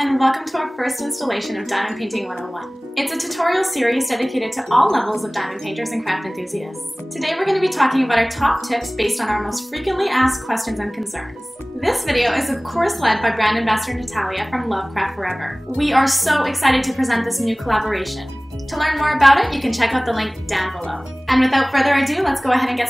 and welcome to our first installation of Diamond Painting 101. It's a tutorial series dedicated to all levels of diamond painters and craft enthusiasts. Today we're going to be talking about our top tips based on our most frequently asked questions and concerns. This video is of course led by brand ambassador Nataliya from Lovecraft Forever. We are so excited to present this new collaboration. To learn more about it, you can check out the link down below. And without further ado, let's go ahead and get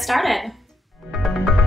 started.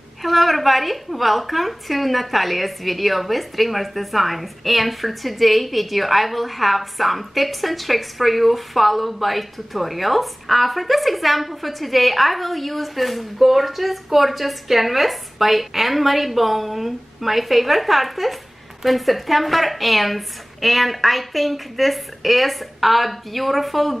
Everybody. Welcome to Nataliya's video with Dreamers Designs. And for today's video I will have some tips and tricks for you followed by tutorials. Uh, for this example for today I will use this gorgeous gorgeous canvas by Anne-Marie Bone my favorite artist when September ends. And I think this is a beautiful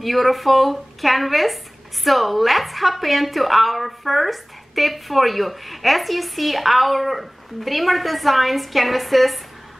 beautiful canvas. So let's hop into our first tip for you. As you see, our Dreamer Designs canvases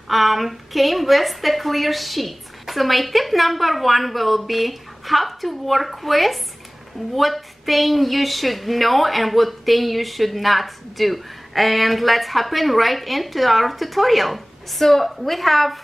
um, came with the clear sheets. So my tip number one will be how to work with what thing you should know and what thing you should not do. And let's hop in right into our tutorial. So we have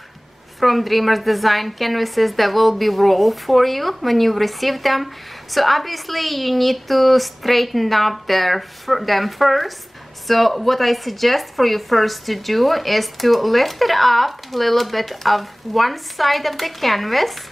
from Dreamers Design canvases that will be rolled for you when you receive them. So obviously you need to straighten up their, them first. So what I suggest for you first to do is to lift it up a little bit of one side of the canvas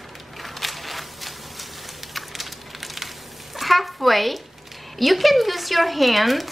halfway. You can use your hand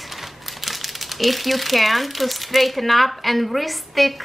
if you can to straighten up and re-stick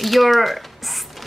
your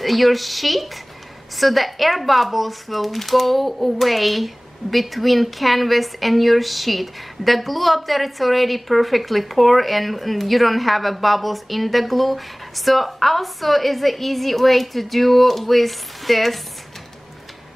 your sheet so the air bubbles will go away between canvas and your sheet. The glue up there it's already perfectly poured and you don't have a bubbles in the glue. So also is an easy way to do with this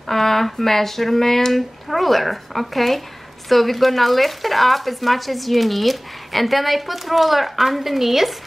uh, measurement ruler okay? So we're gonna lift it up as much as you need and then I put roller underneath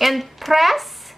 and press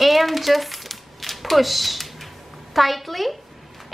and just push tightly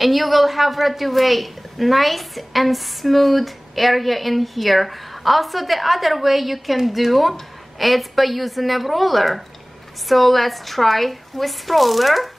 and you will have right away nice and smooth area in here. Also the other way you can do is by using a roller. So let's try with roller.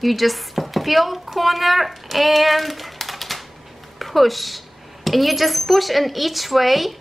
You just peel corner and push. And you just push in each way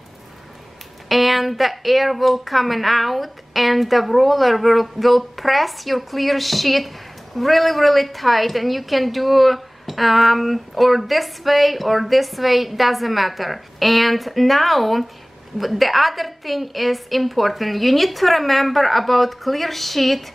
and the air will coming out and the roller will, will press your clear sheet really really tight. And you can do um, or this way or this way doesn't matter. And now the other thing is important. You need to remember about clear sheet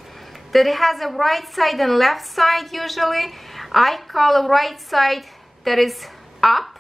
that it has a right side and left side usually. I call a right side that is up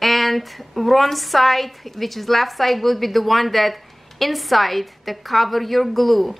and wrong side which is left side will be the one that inside that cover your glue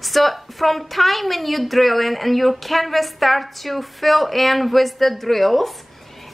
so from time when you drill in and your canvas start to fill in with the drills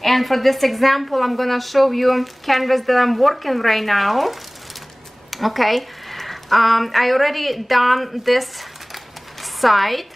and for this example I'm gonna show you canvas that I'm working right now okay? Um, I already done this side.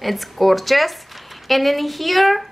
It's gorgeous. And in here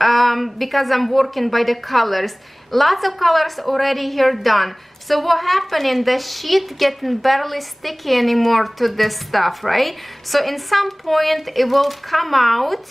um, because I'm working by the colors lots of colors already here done so what happened in the sheet getting barely sticky anymore to this stuff, right? So in some point it will come out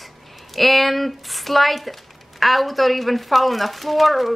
and slide out or even fall on the floor,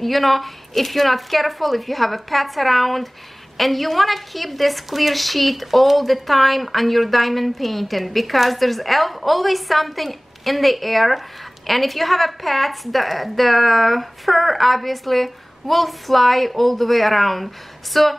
you know, if you're not careful, if you have a pets around, and you want to keep this clear sheet all the time on your diamond painting because there's always something in the air and if you have a pet the, the fur obviously will fly all the way around. So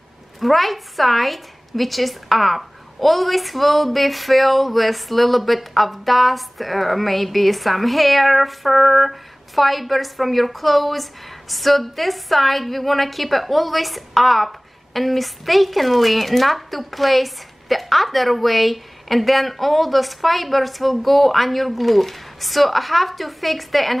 right side which is up always will be filled with little bit of dust uh, maybe some hair fur fibers from your clothes. So this side we want to keep it always up and mistakenly not to place the other way and then all those fibers will go on your glue so I have to fix that and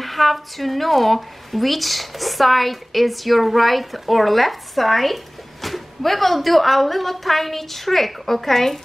have to know which side is your right or left side. We will do a little tiny trick okay?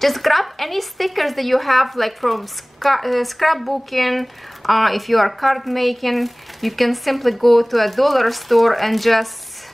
Just grab any stickers that you have like from uh, scrapbooking uh, if you are card making you can simply go to a dollar store and just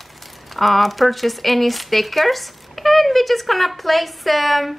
uh, purchase any stickers. And we're just gonna place them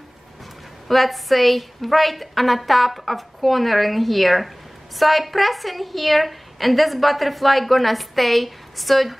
let's say right on the top of corner in here. So I press in here and this butterfly gonna stay. So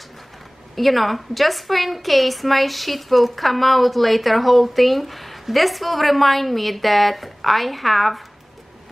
you know just for in case my sheet will come out later whole thing this will remind me that I have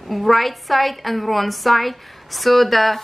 right side and wrong side. So the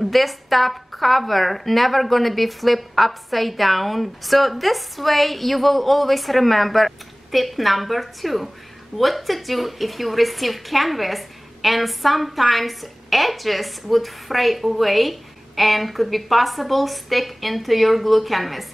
this top cover never gonna be flipped upside down. So this way you will always remember tip number two what to do if you receive canvas and sometimes edges would fray away and could be possible stick into your glue canvas.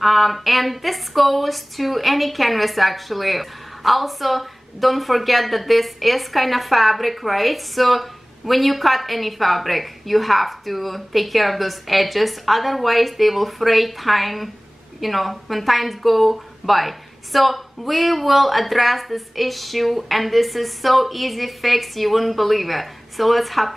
Um, and this goes to any canvas actually. Also don't forget that this is kind of fabric right? So when you cut any fabric you have to take care of those edges. Otherwise they will fray time you know when times go by so we will address this issue and this is so easy fix you wouldn't believe it. So let's hop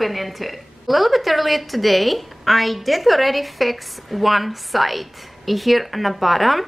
into it. A little bit earlier today I did already fix one side here on the bottom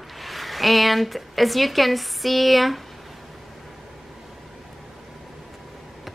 and as you can see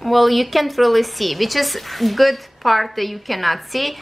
well you can't really see which is good part that you cannot see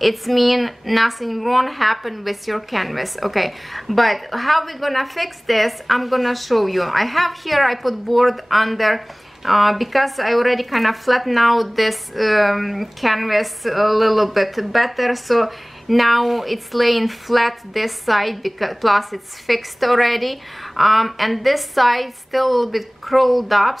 it's mean nothing wrong happened with your canvas okay? But how we gonna fix this I'm gonna show you. I have here I put board under uh, because I already kind of flatten out this um, canvas a little bit better. So now it's laying flat this side because plus it's fixed already. Um, and this side still a little bit curled up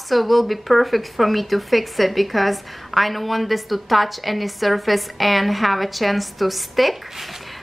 so it will be perfect for me to fix it because I don't want this to touch any surface and have a chance to stick.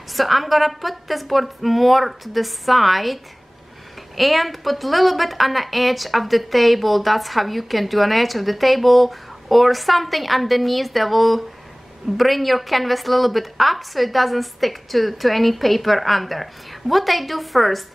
So I'm gonna put this board more to the side and put a little bit on the edge of the table. That's how you can do an edge of the table or something underneath that will bring your canvas a little bit up so it doesn't stick to, to any paper under. What I do first,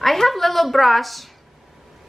I have a little brush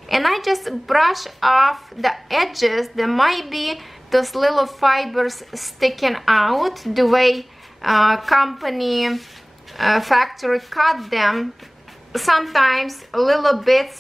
and I just brush off the edges there might be those little fibers sticking out the way uh, company uh, factory cut them sometimes little bit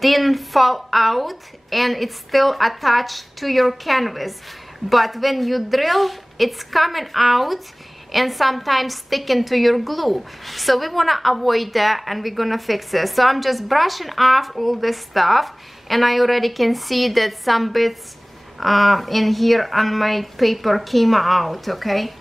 didn't fall out and it's still attached to your canvas but when you drill it's coming out and sometimes sticking to your glue. So we want to avoid that and we're gonna fix it. So I'm just brushing off all this stuff and I already can see that some bits uh, in here on my paper came out okay?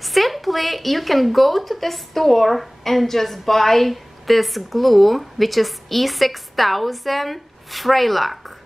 Simply you can go to the store and just buy this glue which is E6000 Fralock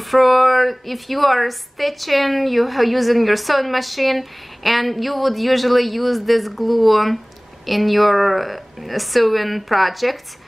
for if you are stitching you are using your sewing machine and you would usually use this glue in your sewing projects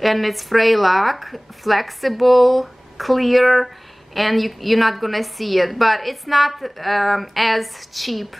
and it's Fralock flexible clear and you, you're not gonna see it. But it's not um, as cheap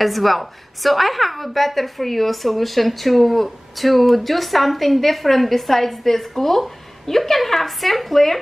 as well. So I have a better for you solution to to do something different besides this glue. You can have simply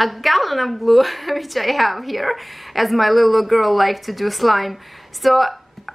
a gallon of glue which I have here as my little girl like to do slime. So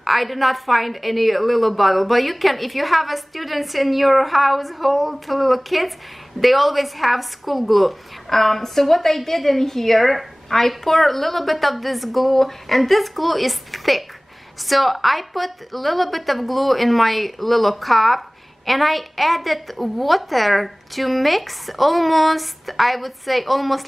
I do not find any little bottle. But you can if you have a students in your household little kids they always have school glue. Um, so what I did in here I pour a little bit of this glue and this glue is thick. So I put a little bit of glue in my little cup and I added water to mix almost I would say almost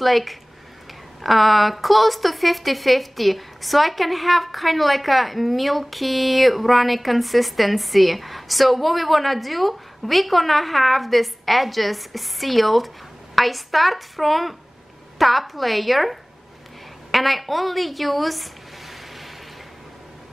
like uh, close to 50-50 so I can have kind of like a milky runny consistency. So what we wanna do we're gonna have these edges sealed. I start from top layer and I only use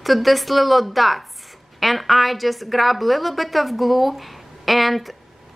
to this little dots. And I just grab a little bit of glue and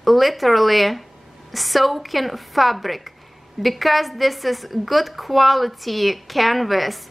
literally soaking fabric because this is good quality canvas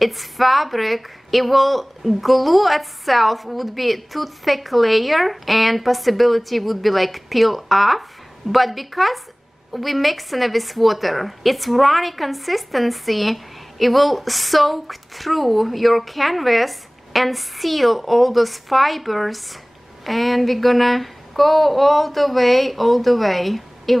it's fabric it will glue itself would be too thick layer and possibility would be like peel off but because we mixing it with water. It's runny consistency. It will soak through your canvas and seal all those fibers. And we're gonna go all the way, all the way. It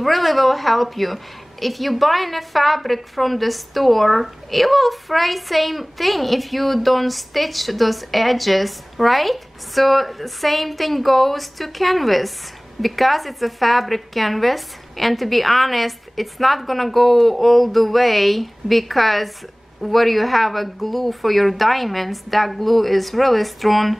really will help you. If you buy a fabric from the store it will fray same thing if you don't stitch those edges right? So same thing goes to canvas. Because it's a fabric canvas and to be honest it's not gonna go all the way because where you have a glue for your diamonds that glue is really strong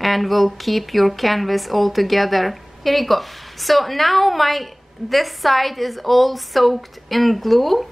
and will keep your canvas all together. Here you go. So now my this side is all soaked in glue.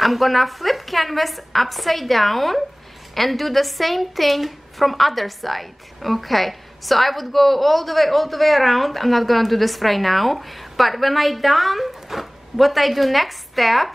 I'm gonna flip canvas upside down and do the same thing from other side. Okay so I would go all the way all the way around. I'm not gonna do this right now. But when I done what I do next step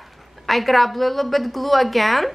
I grab a little bit glue again.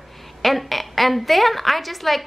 And and then I just like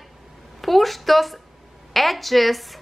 push those edges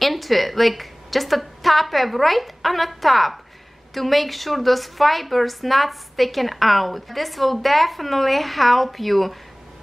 into it like just a top it right on the top to make sure those fibers not sticking out. This will definitely help you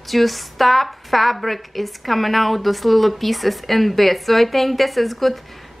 to stop fabric is coming out those little pieces in bits. So I think this is good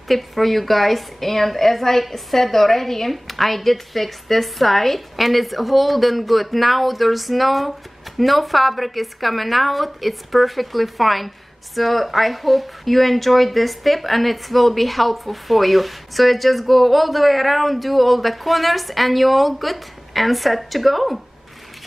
tip for you guys and as I said already I did fix this side and it's holding good now there's no no fabric is coming out it's perfectly fine so i hope you enjoyed this tip and it will be helpful for you. So just go all the way around do all the corners and you're all good and set to go.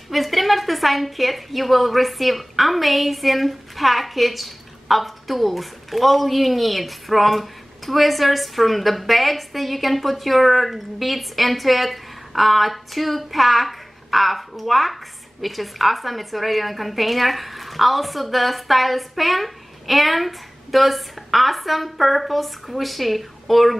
With Dreamers Design Kit you will receive amazing package of tools. All you need from tweezers from the bags that you can put your beads into it uh, two pack of wax which is awesome. It's already in a container. Also the stylus pen and those awesome purple squishy or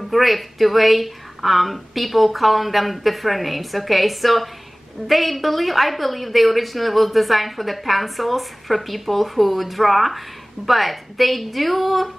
grip the way um, people call them different names okay? So they believe I believe they originally was designed for the pencils for people who draw but they do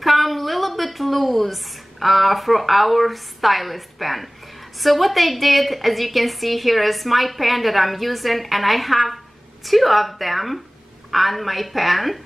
come a little bit loose uh, for our stylist pen. So what I did as you can see here is my pen that I'm using and I have two of them on my pen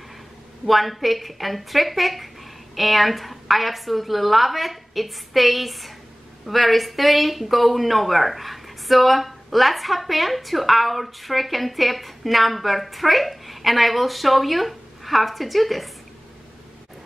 one pick and three pick and I absolutely love it. It stays very sturdy go nowhere. So let's hop into our trick and tip number three and I will show you how to do this.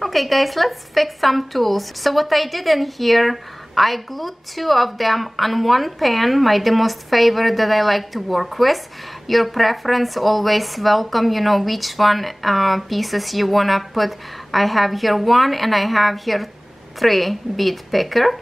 Okay guys let's fix some tools. So what I did in here I glued two of them on one pen my the most favorite that I like to work with. Your preference always welcome you know which one uh, pieces you wanna put. I have here one and I have here three bead picker.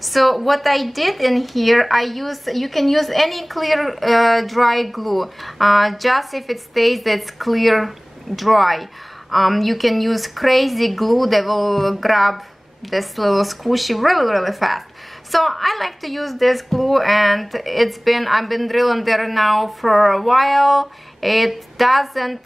So what I did in here I use you can use any clear uh, dry glue uh, just if it stays that's clear dry. Um, you can use crazy glue that will grab this little squishy really really fast. So I like to use this glue and it's been I've been drilling there now for a while. It doesn't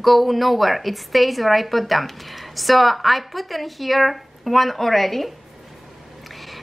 go nowhere. It stays where I put them. So I put in here one already.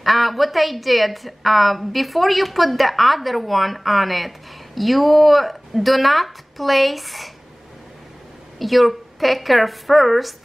Uh, what I did uh, before you put the other one on it you do not place your picker first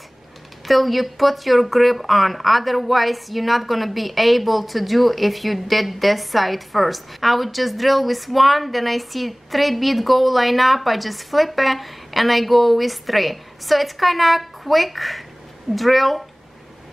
till you put your grip on. Otherwise you're not gonna be able to do if you did this side first. I would just drill with one then I see three bead go line up I just flip it and I go with three. So it's kind of quick drill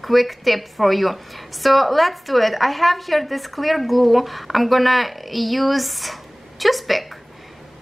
quick tip for you. So let's do it. I have here this clear glue. I'm gonna use toothpick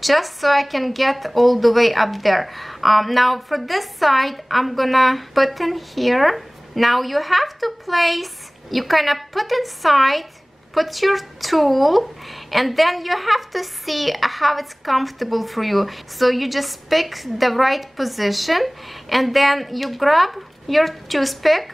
just so I can get all the way up there. Um, now for this side I'm gonna put in here. Now you have to place you kind of put inside put your tool and then you have to see how it's comfortable for you. So you just pick the right position and then you grab your toothpick.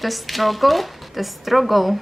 The struggle the struggle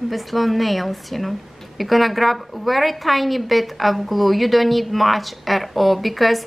with long nails you know you're gonna grab very tiny bit of glue. You don't need much at all because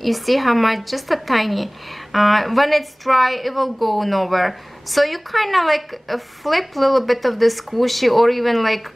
you see how much just a tiny. Uh, when it's dry it will go nowhere. So you kind of like flip a little bit of the squishy or even like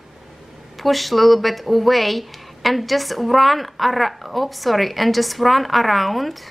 push a little bit away and just run around oh sorry and just run around.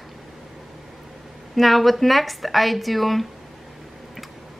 Now what next I do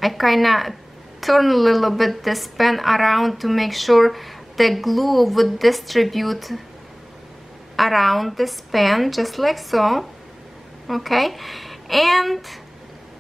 I kind of turn a little bit this pen around to make sure the glue would distribute around this pen just like so okay? And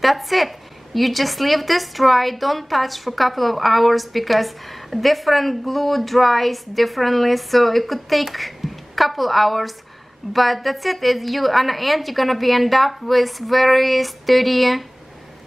that's it. You just leave this dry. Don't touch for a couple of hours because different glue dries differently so it could take a couple hours. But that's it, it you on the end you're gonna be end up with very sturdy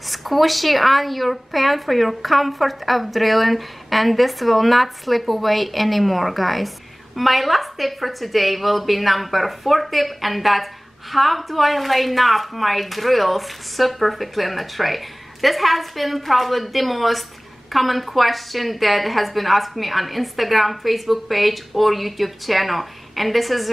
squishy on your pen for your comfort of drilling and this will not slip away anymore guys. My last tip for today will be number four tip and that's how do I line up my drills so perfectly on the tray? This has been probably the most common question that has been asked me on Instagram, Facebook page or YouTube channel and this is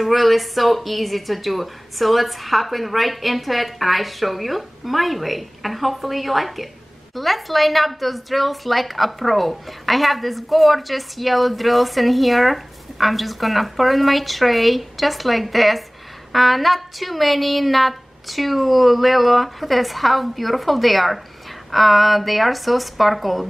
really so easy to do so let's hop in right into it and I show you my way and hopefully you like it. Let's line up those drills like a pro. I have this gorgeous yellow drills in here. I'm just gonna put in my tray just like this. Uh, not too many, not too little. Look at this, how beautiful they are uh, they are so sparkle.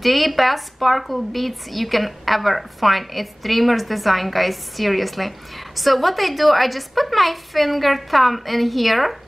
The best sparkle beads you can ever find. It's dreamers design guys seriously. So what I do I just put my finger thumb in here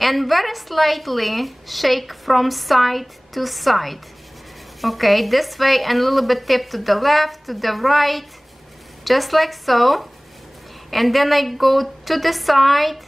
and very slightly shake from side to side. Okay this way and a little bit tip to the left to the right just like so. And then I go to the side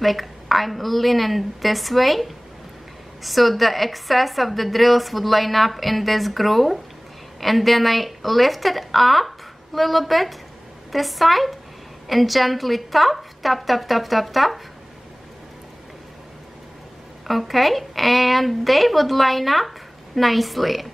like I'm leaning this way so the excess of the drills would line up in this groove. And then I lift it up a little bit this side and gently tap tap tap tap tap tap. Okay and they would line up nicely.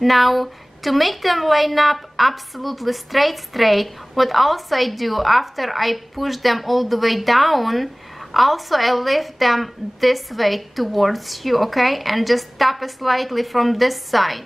Now to make them line up absolutely straight straight what else I do after I push them all the way down also I lift them this way towards you okay? And just tap slightly from this side.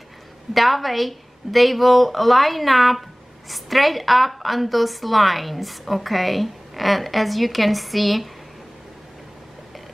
That way they will line up straight up on those lines okay? And as you can see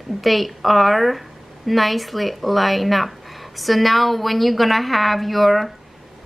they are nicely lined up. So now when you're gonna have your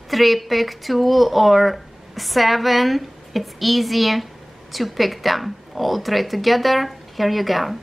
three pick tool or seven it's easy to pick them all three together here you go.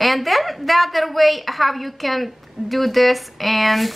And then the other way how you can do this and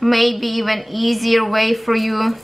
maybe even easier way for you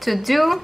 to do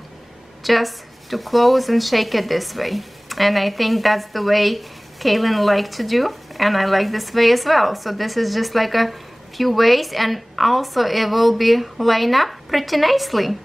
just to close and shake it this way. And I think that's the way Kaylin like to do and I like this way as well. So this is just like a few ways and also it will be line up pretty nicely.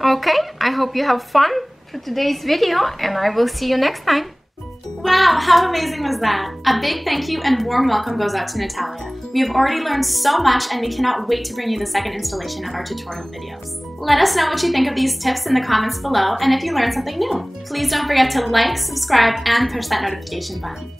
Okay I hope you have fun for today's video and I will see you next time. Wow, how amazing was that? A big thank you and warm welcome goes out to Nataliya. We have already learned so much and we cannot wait to bring you the second installation of our tutorial videos. Let us know what you think of these tips in the comments below and if you learned something new. Please don't forget to like, subscribe, and push that notification button.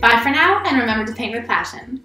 Bye for now and remember to paint with passion.